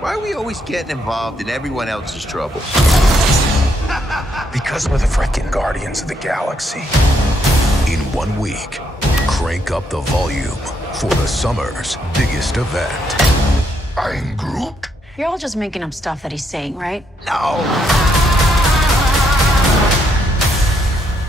Why are we always getting involved in everyone else's trouble? Because we're the freaking Guardians of the Galaxy. In one week, crank up the volume for the summer's biggest event. I'm Groot. You're all just making up stuff that he's saying, right? No.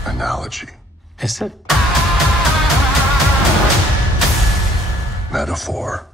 Analogy. Is it? Metaphor.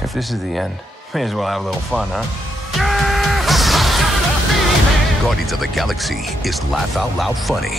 If this is the end, may as well have a little fun, huh? Guardians of the Galaxy is laugh out loud funny.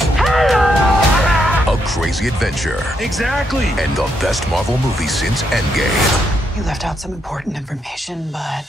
A crazy adventure. Exactly. And the best Marvel movie since Endgame. You left out some important information, but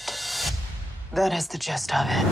that is the gist of it.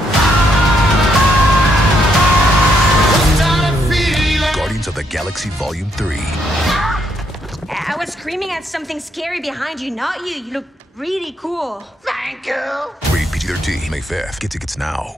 Guardians of the Galaxy Volume 3. I was screaming at something scary behind you, not you. You look really cool. Thank you. Rated PG 13, May 5th. Get tickets now.